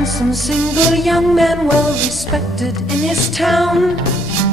handsome single young man, well respected in his town,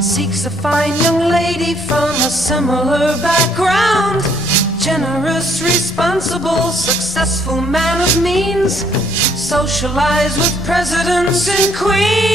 seeks a fine young lady from a similar background. Generous, responsible, successful man of means, socialize with presidents and queens.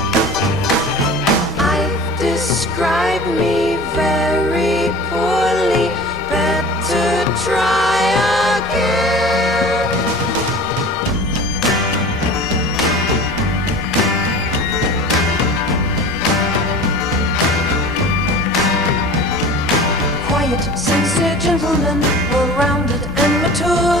Quiet, sincere gentleman, well-rounded and mature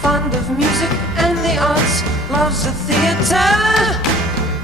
Fond of music and the arts, loves the theater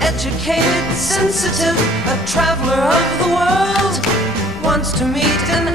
Educated, sensitive, a traveler of the world Wants to meet an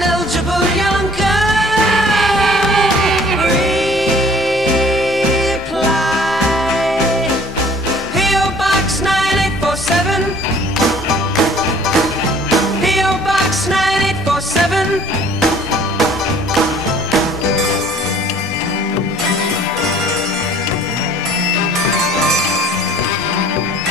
9847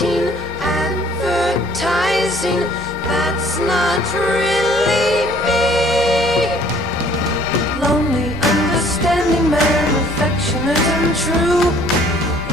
writing advertising. That's not really me. Lonely, understanding man, affectionate and true.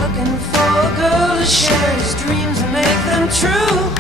Looking for a girl to share his dreams and make them true.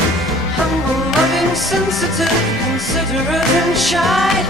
Humble, loving, sensitive, considerate and shy.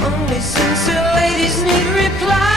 Only sincere ladies need. Reply.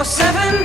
9847.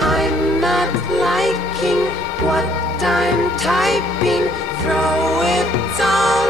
I'm not liking what I'm typing. Throw it all